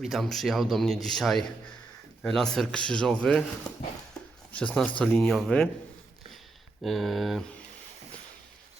Witam, przyjechał do mnie dzisiaj laser krzyżowy 16-liniowy. Yy,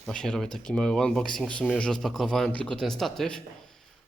Właśnie robię taki mały unboxing, w sumie już rozpakowałem tylko ten statyw.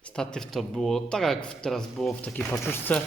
Statyw to było tak jak teraz było w takiej paczuszce.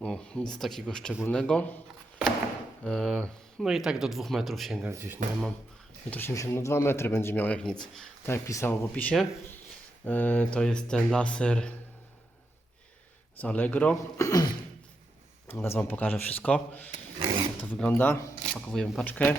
O, nic takiego szczególnego. Yy, No i tak do 2 metrów sięga gdzieś. No ja mam 1,80 m na 2 metry będzie miał jak nic. Tak jak pisało w opisie. Yy, To jest ten laser z Allegro. Teraz Wam pokażę wszystko, jak to wygląda. Pakowujemy paczkę.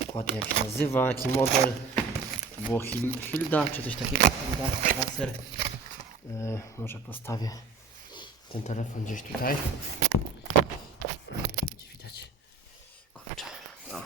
Dokładnie jak się nazywa, jaki model. To było Hil- Hilda, czy coś takiego. Hilda, laser. Yy, może postawię ten telefon gdzieś tutaj. Będzie widać. Kurczę. O,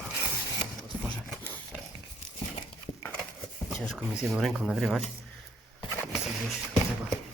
otworzę. Ciężko mi z jedną ręką nagrywać. Chcę wziąć tego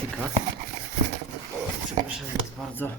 styka. Przepraszam Was bardzo.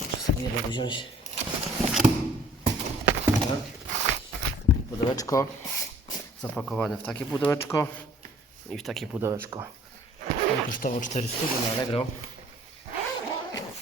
Muszę sobie jedno wziąć. Pudełeczko. Zapakowane w takie pudełeczko i w takie pudełeczko. On kosztował 400 na Allegro.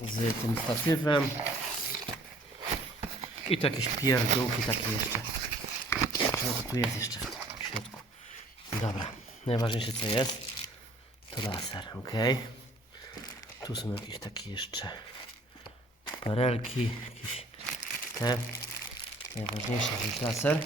Z tym statywem. I to jakieś pierdółki takie jeszcze. To tu jest jeszcze w środku? Dobra, najważniejsze co jest laser, ok? Tu są jakieś takie jeszcze parelki, jakieś te. Najważniejsze jest laser.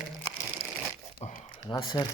O, laser.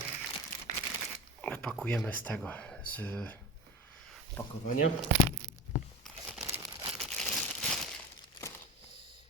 Pakujemy z tego, z pakowania.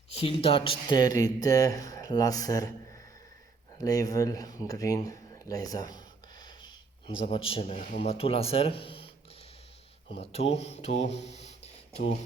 Hilda 4D laser Level Green Laser. Zobaczymy. On ma tu laser. On ma tu, tu, tu.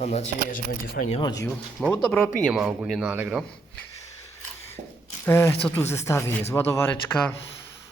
Mam nadzieję, że będzie fajnie chodził. Bo dobrą opinię ma ogólnie na Allegro. E, co tu w zestawie jest? Ładowareczka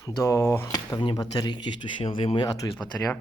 do pewnie baterii. Gdzieś tu się ją wyjmuje. A tu jest bateria.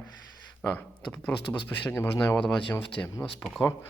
A, to po prostu bezpośrednio można ładować ją w tym. No spoko.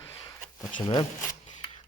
Zobaczymy.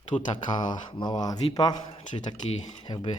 Tu taka mała VIPa, czyli taki jakby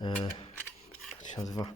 e, jak to się nazywa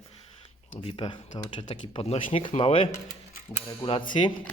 VIPę, to czyli taki podnośnik mały do regulacji.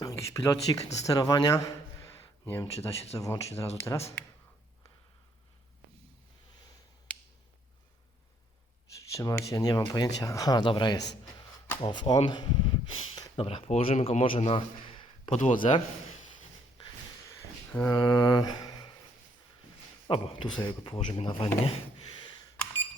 Jakiś pilocik do sterowania. Nie wiem, czy da się to włączyć od razu teraz. Przytrzymać, ja nie mam pojęcia. Aha, dobra, jest. Off, on. Dobra, położymy go może na podłodze. Eee, albo tu sobie go położymy na wannie.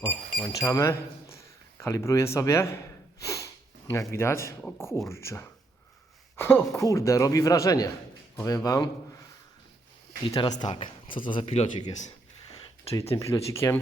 O, włączamy. Kalibruję sobie. Jak widać. O kurczę. O kurde, robi wrażenie. Powiem Wam. I teraz tak. Co to za pilocik jest? Czyli tym pilocikiem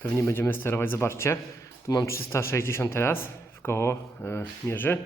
pewnie będziemy sterować. Zobaczcie. Tu mam 360 teraz. W koło e, mierzy.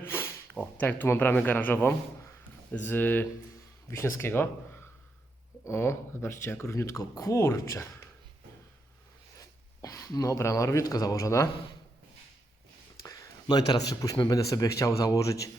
O, tak tu mam bramę garażową z Wiśniewskiego. O, zobaczcie jak równiutko. Kurczę. No, brama równiutko założona. No i teraz przypuśćmy, będę sobie chciał założyć.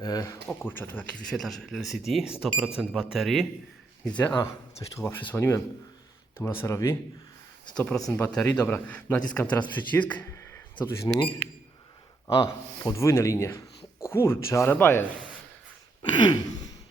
E, o kurczę, tu taki wyświetlacz LCD, 100% baterii. Widzę, a coś tu chyba przysłoniłem temu laserowi. 100% baterii, dobra. Naciskam teraz przycisk. Co tu się zmieni? A, podwójne linie. Kurczę, ale bajer.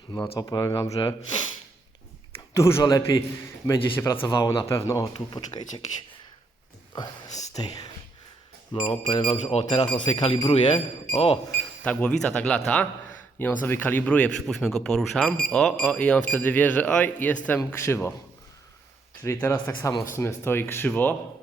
No to powiem Wam, że dużo lepiej będzie się pracowało na pewno. O, tu poczekajcie, jakiś z tej. No, powiem Wam, że o, teraz on sobie kalibruje. O, ta głowica tak lata. I on sobie kalibruje, przypuśćmy go poruszam. O, o, i on wtedy wie, że oj, jestem krzywo. Czyli teraz tak samo w sumie stoi krzywo.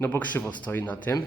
No bo krzywo stoi na tym.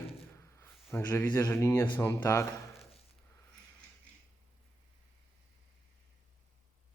Także widzę, że linie są tak.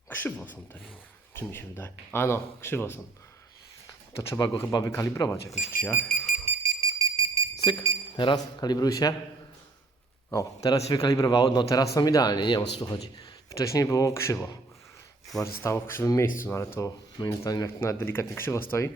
Krzywo są te linie. Czy mi się wydaje? A no, krzywo są. To trzeba go chyba wykalibrować jakoś, czy jak? Cyk, teraz kalibruj się. O, teraz się wykalibrowało. No teraz są idealnie, nie wiem o co tu chodzi. Wcześniej było krzywo. Chyba, że stało w krzywym miejscu, no ale to moim zdaniem jak nawet delikatnie krzywo stoi,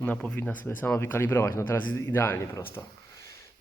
ona powinna sobie sama wykalibrować. No teraz jest idealnie prosto.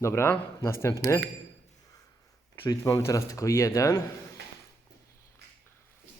Dobra, następny. Czyli tu mamy teraz tylko jeden.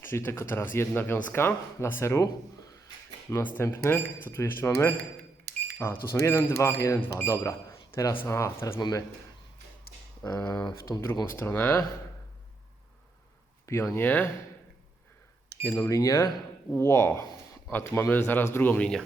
Czyli tylko teraz jedna wiązka laseru. Następny, co tu jeszcze mamy? A, tu są 1, 2, 1, 2, dobra. Teraz, a, teraz mamy e, w tą drugą stronę. Pionie. Jedną linię. Ło. A tu mamy zaraz drugą linię.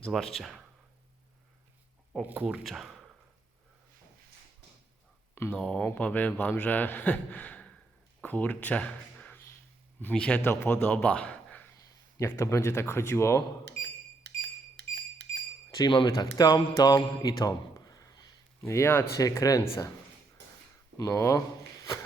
Zobaczcie. O kurczę. No, powiem wam, że kurczę. Mi się to podoba. Jak to będzie tak chodziło. Czyli mamy tak, tom, tom i tom. Ja cię kręcę. No.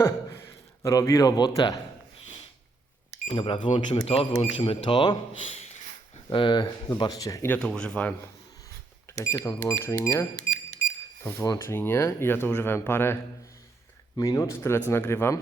Robi robotę. Dobra, wyłączymy to, wyłączymy to. E, zobaczcie, ile to używałem. Czekajcie, tam wyłączę linię. Tam wyłączę linię. Ile to używałem? Parę minut, tyle co nagrywam.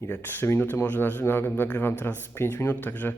Ile? 3 minuty może na- na- nagrywam teraz 5 minut, także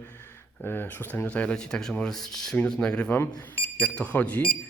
e, szósta minuta leci, także może z 3 minuty nagrywam. Jak to chodzi.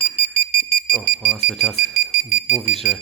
O, ona sobie teraz mówi, że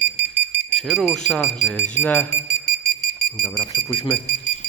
się rusza, że jest źle. Dobra, przepuśćmy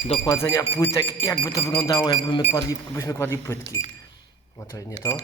do kładzenia płytek. Jakby to wyglądało, jakbyśmy kładli, byśmy kładli płytki. A to nie to?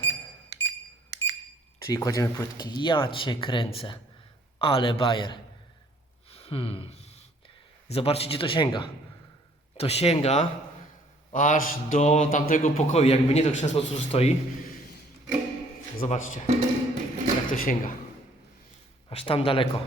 Czyli kładziemy płytki. Ja cię kręcę. Ale bajer. Hmm. Zobaczcie, gdzie to sięga. To sięga aż do tamtego pokoju. Jakby nie to krzesło, co stoi. Zobaczcie, jak to sięga. Aż tam daleko.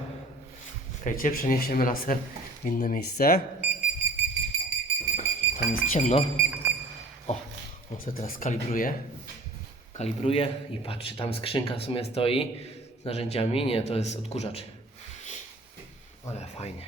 Czekajcie, przeniesiemy laser w inne miejsce. Tam jest ciemno. O, on sobie teraz kalibruje. Kalibruje i patrzy, tam skrzynka w sumie stoi z narzędziami. Nie, to jest odkurzacz. Ale fajnie.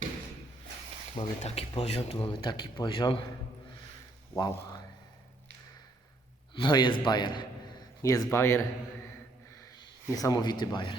Tu mamy taki poziom, tu mamy taki poziom. Wow. No jest bajer. Jest bajer. Niesamowity bajer.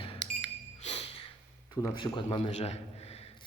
Tu na przykład mamy, że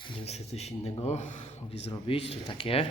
będziemy sobie coś innego mogli zrobić. Tu takie.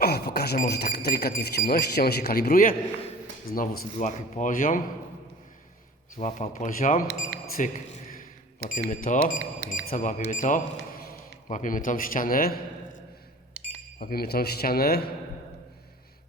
O, pokażę może tak delikatnie w ciemności. On się kalibruje. Znowu sobie łapie poziom. Złapał poziom. Cyk. Łapiemy to. I Co łapiemy to? Łapiemy tą ścianę. Łapiemy tą ścianę.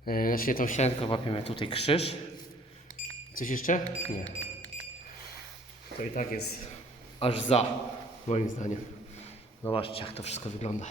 Yy, Znaczy nie tą ścianę, tylko łapiemy tutaj krzyż. Coś jeszcze? Nie. To i tak jest aż za, moim zdaniem. Zobaczcie, jak to wszystko wygląda.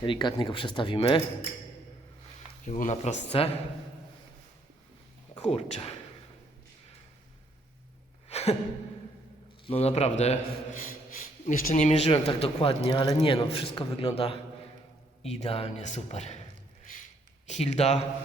Delikatnie go przestawimy, żeby był na prostce. Kurczę. No naprawdę. Jeszcze nie mierzyłem tak dokładnie, ale nie no, wszystko wygląda idealnie, super. Hilda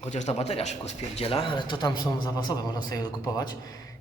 Chociaż ta bateria szybko spierdziela, ale to tam są zapasowe, można sobie dokupować.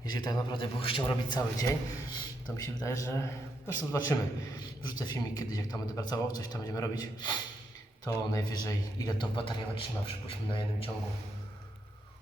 Jeżeli tak naprawdę bym chciał robić cały dzień, to mi się wydaje, że zresztą zobaczymy. Wrzucę filmik kiedyś, jak tam będę pracował, coś tam będziemy robić. To najwyżej, ile to bateria wytrzyma, przypuśćmy na jednym ciągu.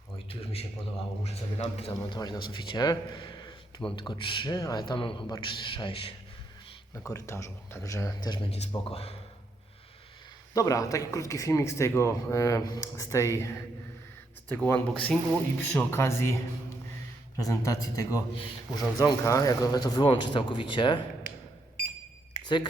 Oj, tu już mi się podobało, muszę sobie lampy zamontować na suficie. Tu mam tylko trzy, ale tam mam chyba sześć na korytarzu, także też będzie spoko. Dobra, taki krótki filmik z tego, e, z tej, z tego unboxingu i przy okazji prezentacji tego urządzonka, jak go to wyłączę całkowicie. Cyk,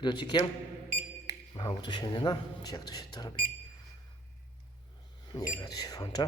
pilocikiem. Aha, bo to się nie da? Czy jak to się to robi? Nie wiem, jak to się włącza.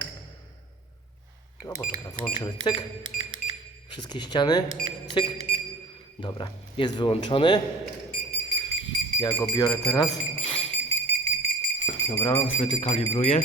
No bo dobra, wyłączymy cyk. Wszystkie ściany, cyk. Dobra, jest wyłączony. Ja go biorę teraz. Dobra, sobie tu kalibruję.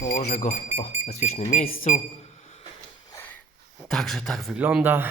Położę go o, w bezpiecznym miejscu. Także tak wygląda.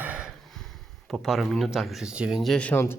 Po paru minutach już jest 90.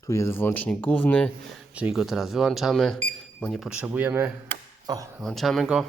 Tu jest włącznik główny, czyli go teraz wyłączamy, bo nie potrzebujemy. O, włączamy go.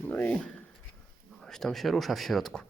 No i coś tam się rusza w środku.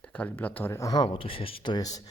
Te kalibratory. Aha, bo tu się jeszcze to jest.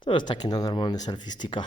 To jest taki na normalny selfie sticka.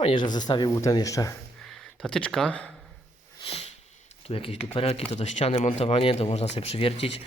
Fajnie, że w zestawie był ten jeszcze tatyczka. Tu jakieś duperelki, to do ściany montowanie, to można sobie przywiercić.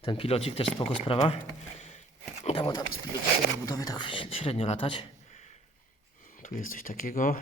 Ten pilocik też spoko sprawa. Tam tam z pilocikiem na budowie tak średnio latać. Tu jest coś takiego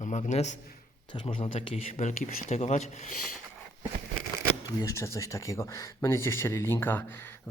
na magnes. Też można do jakiejś belki przytegować. Tu jeszcze coś takiego. Będziecie chcieli linka,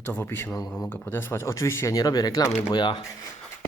to w opisie mogę, mogę podesłać. Oczywiście ja nie robię reklamy, bo ja,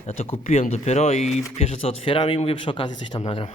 ja to kupiłem dopiero i pierwsze co otwieram i mówię przy okazji coś tam nagram.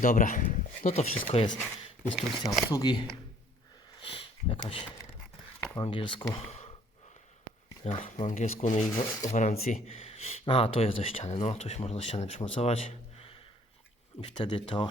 Dobra, no to wszystko jest. Instrukcja obsługi. Jakaś po angielsku. Ja, po angielsku, no i gwarancji. A, to jest do ściany, no, tu się można do ściany przymocować. I wtedy to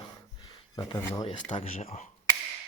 na pewno jest tak, że o,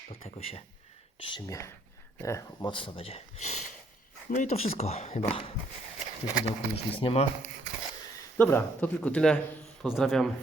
do tego się trzymie. E, mocno będzie. No i to wszystko chyba. Tym pudełku już nic nie ma. Dobra, to tylko tyle. Pozdrawiam.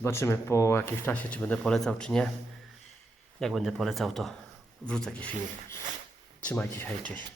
Zobaczymy po jakimś czasie, czy będę polecał, czy nie. Jak będę polecał, to wrzucę jakiś filmik. Trzymajcie się, hej, cześć.